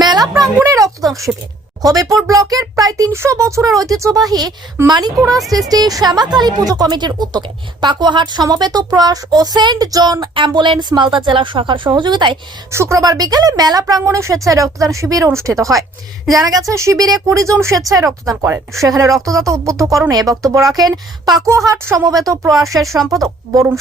মেলা প্রাঙ্গণে রক্তদান শিবির। হবিপুর ব্লকের প্রায় তিনশো বছরের ঐতিহ্যবাহী মানিকুড়া সৃষ্টি শ্যামাকালী পুজো কমিটির উদ্যোগে পাকুয়াহাট সমবেত প্রয়াস ও সেন্ট জন অ্যাম্বুলেন্স মালদা জেলা শাখার সহযোগিতায় শুক্রবার বিকেলে মেলা প্রাঙ্গণে স্বেচ্ছায় রক্তদান শিবির অনুষ্ঠিত হয়। জানা গেছে, শিবিরে কুড়ি জন স্বেচ্ছায় রক্তদান করেন। সেখানে রক্তদাতা উদ্বুদ্ধকরণে বক্তব্য রাখেন পাকুয়াহাট সমবেত প্রয়াসের সম্পাদক বরুণ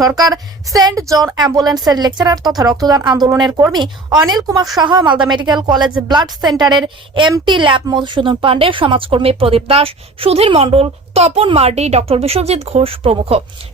সরকার, সেন্ট জন অ্যাম্বুলেন্সের লেকচারার তথা রক্তদান আন্দোলনের কর্মী Anil Kumar Saha, Malda medical college blood সেন্টারের এমটি ল্যাব মধুসূদন পান্ডে, সমাজকর্মী প্রদীপ দাস, সুধীর মণ্ডল, তপন মার্ডি, ডক্টর বিশ্বজিৎ ঘোষ প্রমুখ।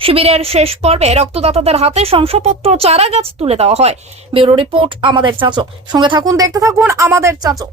শিবিরের শেষ পর্বে রক্তদাতাদের হাতে শংসাপত্র চারা গাছ তুলে দেওয়া হয়। ব্যুরো রিপোর্ট, আমাদের চাঁচো। সঙ্গে থাকুন, দেখতে থাকুন, আমাদের চাঁচো।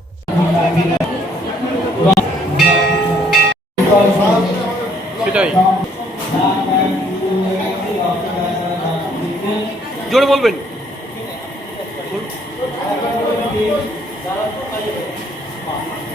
জোরে বলবেন।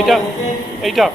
এটা এইটা।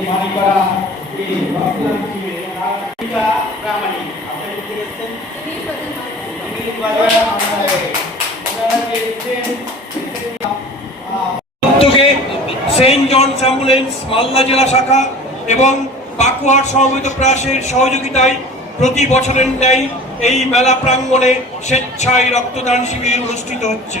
সেন্ট জনস অ্যাম্বুলেন্স মালদা জেলা শাখা এবং পাকুয়ার সমবেত প্রয়াসের সহযোগিতায় প্রতি বছরের ন্যায় এই মেলা প্রাঙ্গণে স্বেচ্ছায় রক্তদান শিবির অনুষ্ঠিত হচ্ছে।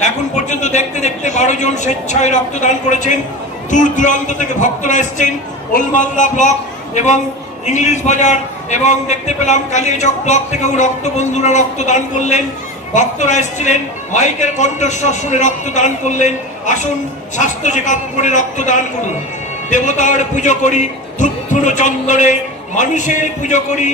এখন পর্যন্ত দেখতে দেখতে বারো জন স্বেচ্ছায় রক্তদান করেছেন। দূর দূরান্ত থেকে ভক্তরা এসছেন। ওলমালদা ব্লক এবং ইংলিশ বাজার এবং দেখতে পেলাম কালিয়াচক ব্লক থেকেও রক্ত বন্ধুরা রক্তদান করলেন। ভক্তরা এসেছিলেন, মাইকের কণ্ঠস্বর শুনে রক্তদান করলেন। আসুন স্বাস্থ্য চেক করে রক্তদান করুন। দেবতার পুজো করি ধূপধুনো চন্দনে মানুষের পুজো করি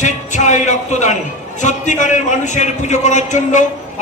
স্বেচ্ছায় রক্তদানে। সত্যিকারের মানুষের পুজো করার জন্য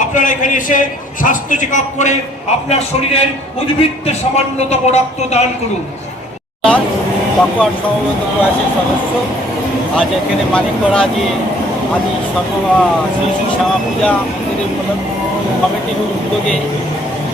আপনারা এখানে এসে স্বাস্থ্য চেক করে আপনার শরীরের উদ্বৃত্তের সামান্যতম রক্ত দান করুন সদস্য। আজ এখানে মানিকগড়া যে আদি সর্ব শ্রী শ্রী শ্যামা পূজা কমিটির উদ্যোগে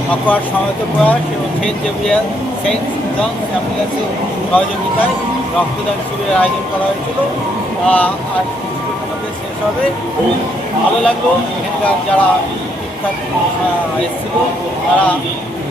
পাকুয়ার সমবেত প্রয়াস এবং সেন্ট জেভিয়ার, সেন্ট জন অ্যাম্বুলেন্সের সহযোগিতায় রক্তদান শিবিরের আয়োজন করা হয়েছিল। আর শেষ হবে। ভালো লাগল এখানকার যারা ঠিকঠাক এসেছিল, তারা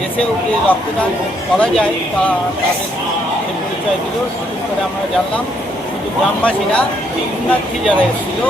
এসেও যে রক্তদান করা যায় তা তাদের পরিচয় দিল। নতুন করে আমরা জানলাম। শুধু গ্রামবাসীরা পুণ্যার্থী যারা এসেছিল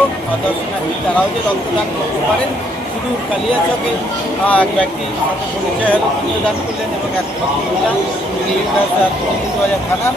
দর্শনার্থী তারাও যে রক্তদান করতে পারেন শুধু কালিয়াচকে আহ, এক ব্যক্তি সাথে পরিচয় হলো তিনিও দান করলেন এবং এক ভদ্রমহিলা তিনি বাজার থানা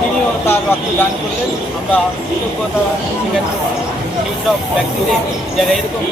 তিনিও তার রক্ত দান করলেন। আমরা কৃতজ্ঞতা স্বীকার করছি। সেই সব ব্যক্তিদের যারা এরকম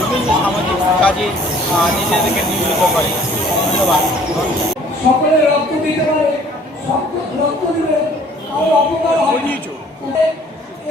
বিভিন্ন সামাজিক কাজে নিজেদেরকে নিয়োজিত করে। ধন্যবাদ। সকলে রক্ত দিতে পারে রক্ত দিলে কারও অপকার হয়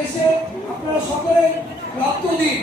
এসে আপনারা সকলে রক্ত দিন।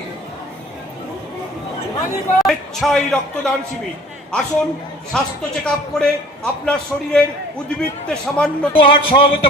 স্বেচ্ছায় রক্তদান শিবির। আসুন, স্বাস্থ্য চেক করে আপনার শরীরের উদ্বৃত্তে সামান্য উপহার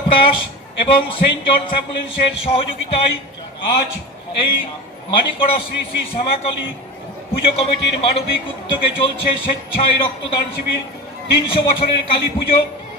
প্রাস এবং সেন্ট জনস অ্যাম্বুলেন্সের সহযোগিতায় আজ এই মানিকড়া শ্রী শ্রী শ্যামাকালী পুজো কমিটির মানবিক উদ্যোগে চলছে স্বেচ্ছায় রক্তদান শিবির। তিনশো বছরের কালী পুজো।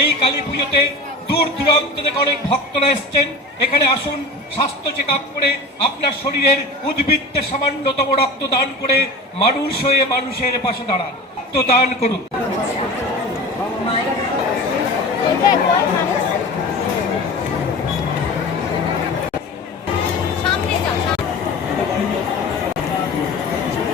এই কালী পুজোতে দূর দূরান্ত থেকে অনেক ভক্তরা এসছেন। এখানে আসুন, স্বাস্থ্য চেক আপ করে আপনার শরীরের উদ্বৃত্তে সামান্যতম রক্ত দান করে মানুষ হয়ে মানুষের পাশে দাঁড়ান। রক্ত দান করুন।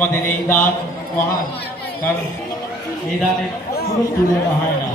আমাদের এই দান মহান কারণ এই দানের কোনো তুলনা হয় না।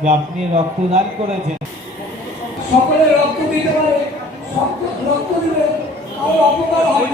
যে আপনি রক্তদান করেছেন সকলে রক্ত দিতে পারে রক্ত দিলে কারও অপকার হয়।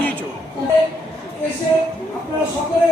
এসে আপনারা সকলে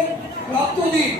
রক্ত দিন।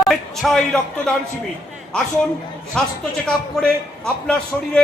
স্বেচ্ছায় রক্তদান শিবির। আসুন স্বাস্থ্য চেক আপ করে আপনার শরীরে